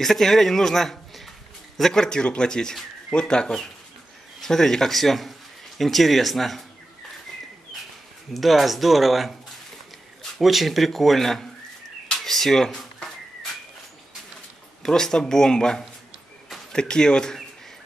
И, кстати говоря, не нужно за квартиру платить. Вот так вот. Смотрите, как все интересно. Да, здорово. Очень прикольно. Все. Просто бомба. Такие вот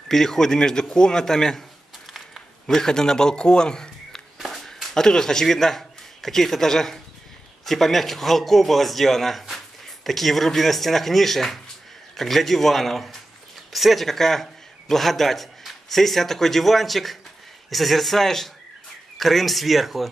переходы между комнатами. Выходы на балкон. А тут, очевидно, какие-то даже типа мягких уголков было сделано. Такие вырублены на стенах ниши, как для диванов. Представляете, какая благодать. Садишься на такой диванчик и созерцаешь Крым сверху.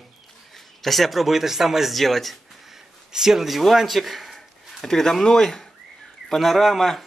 Сейчас я пробую это же самое сделать. Сел на диванчик, а передо мной панорама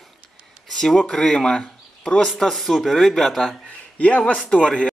всего Крыма. Просто супер. Ребята, я в восторге.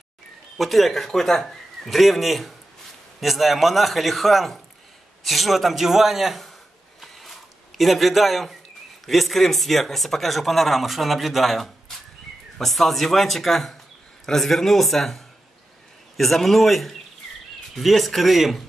Вот я какой-то древний, не знаю, монах или хан. Сижу на этом диване и наблюдаю весь Крым сверху. Если покажу панораму, что я наблюдаю. Вот встал с диванчика, развернулся. И за мной весь Крым.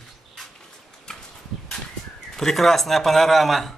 Прекрасная панорама.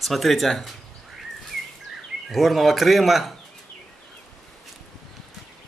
Смотрите. Горного Крыма.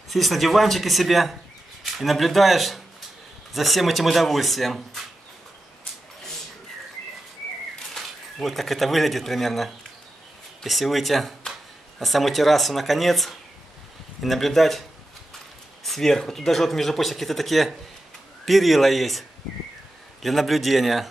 Сидишь на диванчике себе и наблюдаешь за всем этим удовольствием. Вот как это выглядит примерно. Если выйти на саму террасу наконец и наблюдать сверху. Тут даже вот, между прочим, какие-то такие перила есть для наблюдения.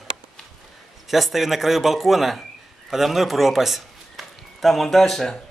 Сейчас стою на краю балкона, подо мной пропасть. Там вон дальше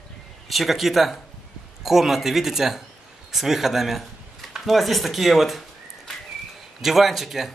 еще какие-то комнаты, видите, с выходами. Ну а здесь такие вот диванчики,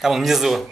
там внизу,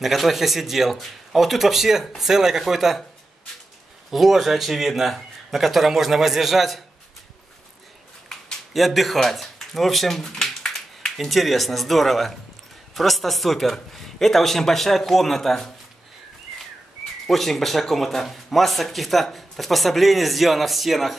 на которых я сидел. А вот тут вообще целое какое-то ложе, очевидно, на котором можно возлежать и отдыхать. Ну, в общем, интересно, здорово. Просто супер. Это очень большая комната. Очень большая комната. Масса каких-то приспособлений сделана в стенах.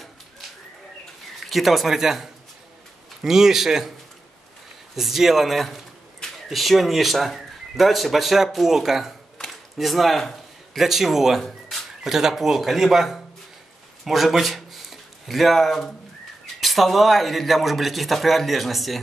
Какие-то, вот смотрите, ниши сделаны. Еще ниша. Дальше большая полка. Не знаю, для чего вот эта полка. Либо, может быть, для стола или для, может быть, каких-то принадлежностей.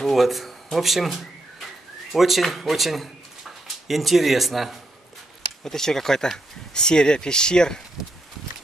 Вот. В общем, очень-очень интересно. Вот еще какая-то серия пещер.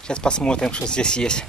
Сейчас посмотрим, что здесь есть.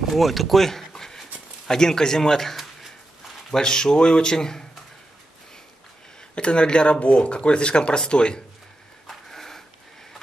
Вот такой один каземат. Большой очень. Это, наверное, для рабов. Какой-то слишком простой.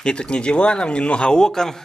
И тут ни диванов, ни много окон.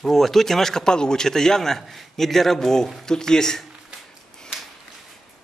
Вот. Тут немножко получше. Это явно не для рабов. Тут есть...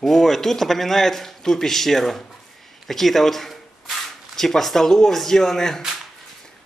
Ой, тут напоминает ту пещеру. Какие-то вот типа столов сделаны.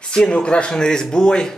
Стены украшены резьбой.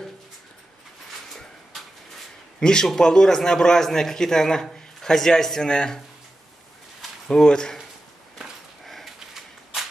Ниши в полу разнообразные, какие-то она хозяйственные. Вот.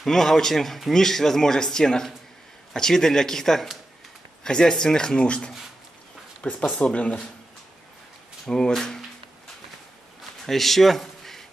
Много очень ниш возможно в стенах. Очевидно для каких-то хозяйственных нужд приспособленных. Вот. А еще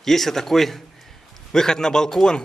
есть вот такой выход на балкон.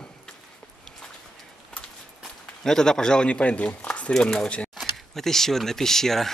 Но я туда, пожалуй, не пойду. Стремно очень. Вот еще одна пещера.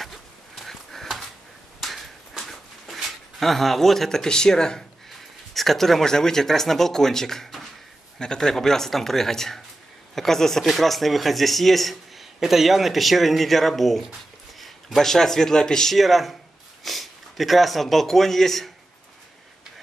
Ага, вот эта пещера, с которой можно выйти как раз на балкончик, на который я побоялся там прыгать. Оказывается, прекрасный выход здесь есть. Это явно пещера не для рабов. Большая светлая пещера. Прекрасно, вот балкон есть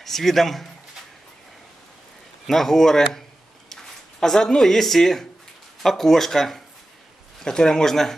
с видом на горы. А заодно есть и окошко, которое можно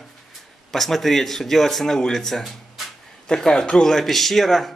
посмотреть, что делается на улице. Такая круглая пещера,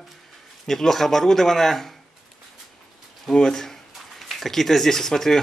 неплохо оборудованная. Вот. Какие-то здесь, я смотрю,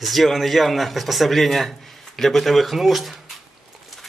сделаны явно приспособления для бытовых нужд.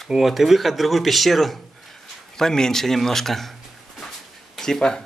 Вот. И выход в другую пещеру поменьше немножко. Типа,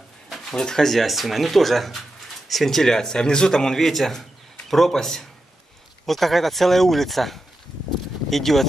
вот хозяйственная. Ну, тоже с вентиляцией. А внизу там, вон, видите, пропасть. Вот какая-то целая улица идет.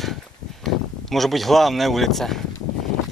Может быть, главная улица.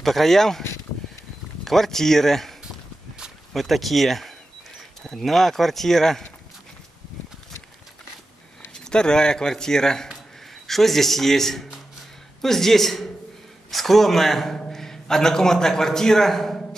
По краям квартиры. Вот такие. Одна квартира. Вторая квартира. Что здесь есть? Ну, здесь скромная однокомнатная квартира,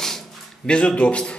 без удобств,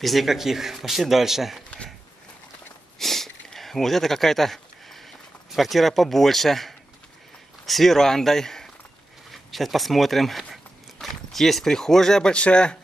без никаких. Пошли дальше. Вот это какая-то квартира побольше, с верандой. Сейчас посмотрим. Есть прихожая большая,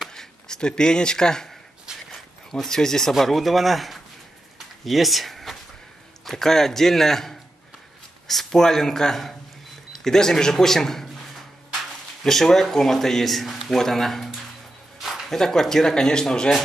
ступенечка. Вот все здесь оборудовано. Есть такая отдельная спаленка. И даже, между прочим, душевая комната есть. Вот она. Эта квартира, конечно, уже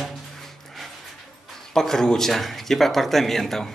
покруче, типа апартаментов.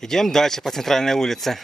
Идем дальше по центральной улице.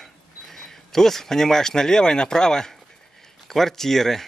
Тут, понимаешь, налево и направо квартиры.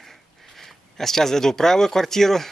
Я сейчас зайду правую квартиру,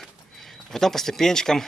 а потом по ступенечкам.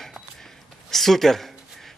Супер,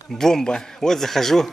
бомба. Вот захожу.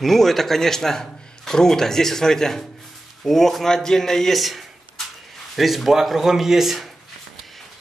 Ну, это, конечно, круто. Здесь, смотрите, окна отдельно есть. Резьба кругом есть.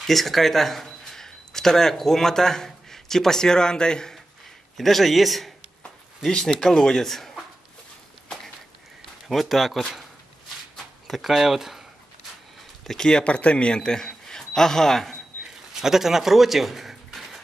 Есть какая-то вторая комната, типа с верандой. И даже есть личный колодец. Вот так вот. Такая вот. Такие апартаменты. Ага. Вот это напротив,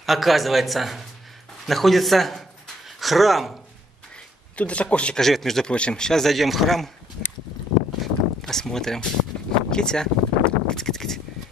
оказывается, находится храм. Тут даже кошечка живет, между прочим. Сейчас зайдем в храм. Посмотрим. Китя.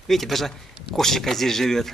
Видите, даже кошечка здесь живет.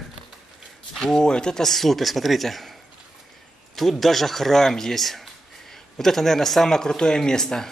Ой, вот это супер, смотрите. Тут даже храм есть. Вот это, наверное, самое крутое место.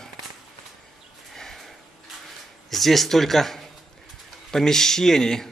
Здесь столько помещений.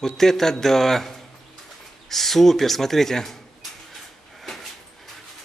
Вот это да. Супер, смотрите.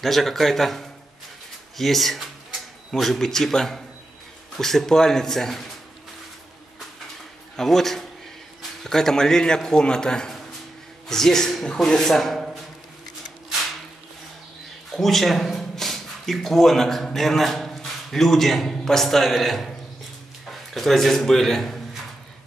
Даже какая-то есть, может быть, типа усыпальница. А вот какая-то молельная комната. Здесь находится куча иконок. Наверное, люди поставили, которые здесь были.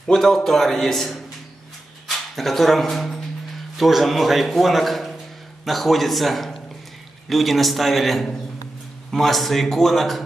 Вот алтарь есть на котором тоже много иконок находится. Люди наставили массу иконок.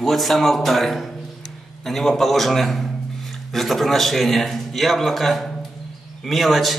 Вот сам алтарь. На него положены жертвоприношения. Яблоко, мелочь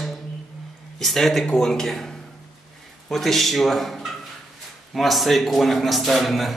и стоят иконки. Вот еще масса иконок наставлена.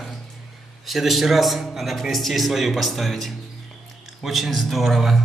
В следующий раз надо принести свою поставить. Очень здорово.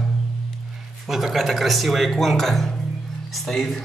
Вот какая-то красивая иконка стоит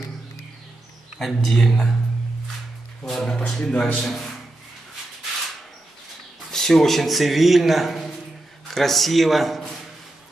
отдельно. Ладно, пошли дальше. Все очень цивильно, красиво,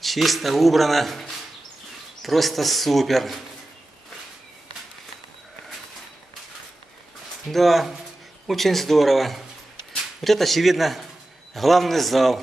чисто убрано. Просто супер. Да, очень здорово. Вот это, очевидно, главный зал.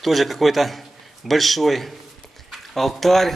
Тоже какой-то большой алтарь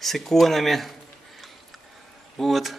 с иконами. Вот.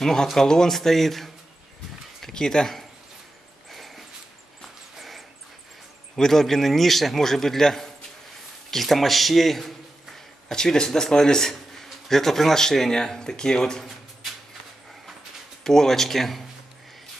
Много колонн стоит. Какие-то выдолблены ниши, может быть, для каких-то мощей. Очевидно, сюда складывались жертвоприношения. Такие вот полочки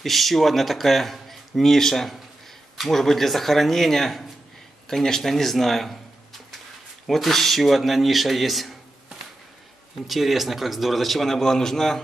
еще одна такая ниша. Может быть для захоронения, конечно, не знаю. Вот еще одна ниша есть. Интересно, как здорово. Зачем она была нужна?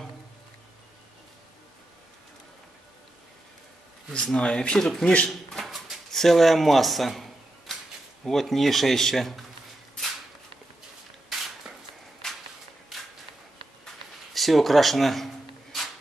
Не знаю. Вообще тут ниш целая масса. Вот ниша еще. Все украшено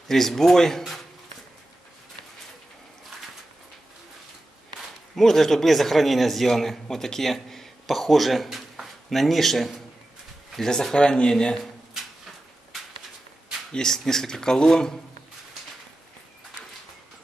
резьбой. Можно, чтобы были захоронения сделаны. Вот такие похожие на ниши для захоронения. Есть несколько колонн.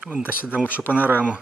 Вон до сюда общую панораму.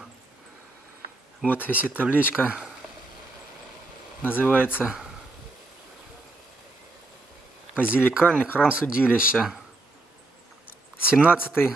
Вот висит табличка. Называется Базиликальный храм судилища. 17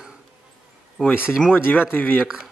ой, 7-9 век.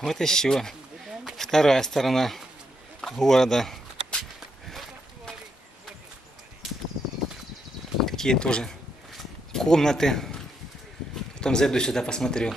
Вот еще вторая сторона города. Такие тоже комнаты. Потом зайду сюда, посмотрю.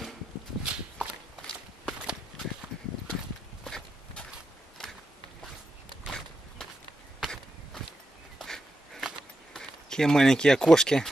Такие маленькие окошки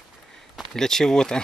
для чего-то.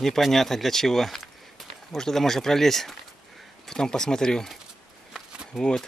Непонятно для чего. Может туда можно пролезть. Потом посмотрю. Вот.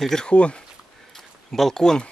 Вверху балкон,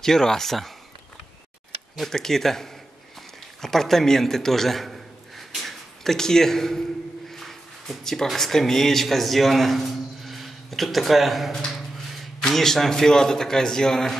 терраса. Вот какие-то апартаменты тоже. Такие, вот, типа скамеечка сделана. И тут такая ниша амфилада такая сделана.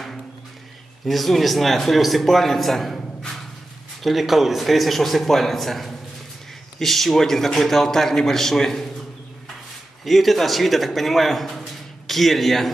Внизу, не знаю, то ли усыпальница, то ли колодец. Скорее всего, усыпальница. Еще один какой-то алтарь небольшой. И вот это, очевидно, так понимаю, келья.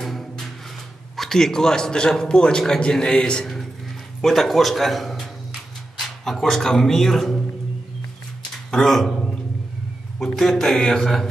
Ух ты, класс, даже полочка отдельная есть. Вот окошко. Окошко в мир. Р. Вот это эхо.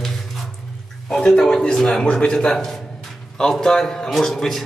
А вот это вот не знаю. Может быть это алтарь, а может быть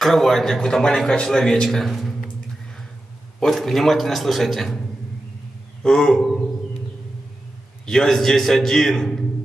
кровать для какого-то маленького человечка. Вот внимательно слушайте. О, я здесь один.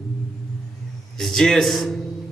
Здесь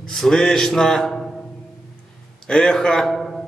слышно эхо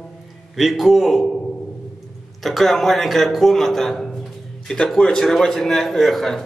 веков. Такая маленькая комната и такое очаровательное эхо.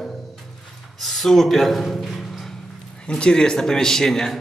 Супер. Интересное помещение.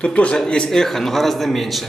Тут тоже есть эхо, но гораздо меньше.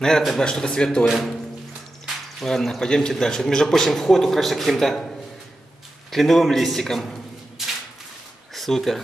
Наверное, это что-то святое. Ладно, пойдемте дальше. Между прочим, вход украшен каким-то кленовым листиком. Супер.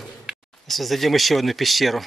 Сейчас зайдем еще одну пещеру.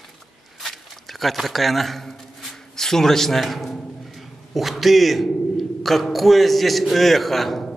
Какая-то такая она сумрачная. Ух ты! Какое здесь эхо!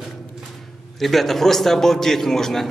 Ребята, просто обалдеть можно.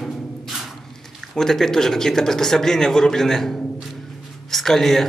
Вот опять тоже какие-то приспособления вырублены в скале.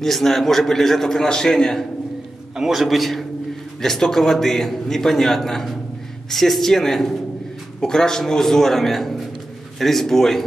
Не знаю, может быть для жертвоприношения, а может быть для стока воды, непонятно. Все стены украшены узорами, резьбой.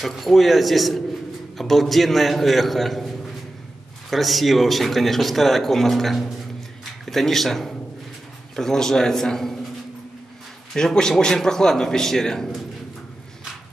Какое здесь обалденное эхо. Красиво очень, конечно. Вот вторая комнатка. Эта ниша продолжается. Между прочим, очень прохладно в пещере.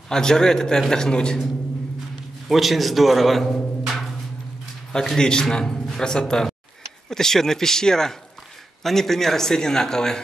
От жары от этой отдохнуть. Очень здорово. Отлично. Красота. Вот еще одна пещера. Они примерно все одинаковые.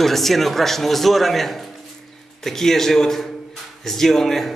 Тоже стены украшены узорами. Такие же вот сделаны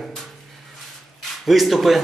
выступы.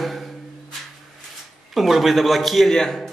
Ну, может быть, это была келья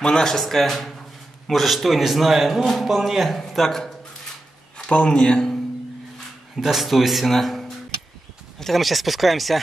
монашеская. Может, что, не знаю. Ну, вполне так, вполне достойственно. Вот это мы сейчас спускаемся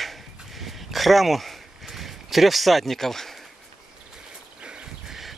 к храму трех всадников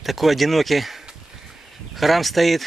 такой одинокий храм стоит.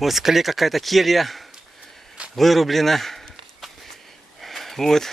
Вот в скале какая-то келья вырублена. Вот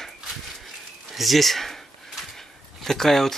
здесь такая вот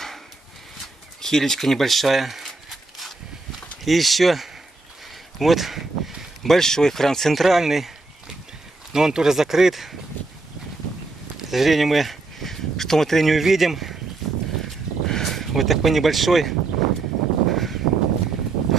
килечка небольшая. И еще вот большой храм центральный, но он тоже закрыт. К сожалению, мы что внутри не увидим. Вот такой небольшой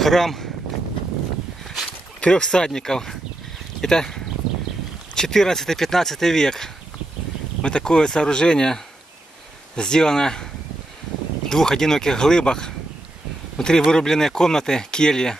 храм трех всадников. Это 14-15 век. Вот такое сооружение сделано в двух одиноких глыбах. Внутри вырубленные комнаты, кельи,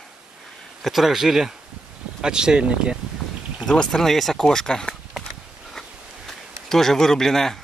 в которых жили отшельники. С другой стороны есть окошко. Тоже вырубленное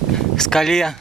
в скале.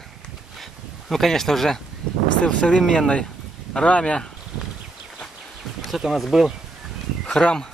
Ну, конечно, уже в современной раме. Вот это у нас был храм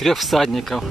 трех всадников.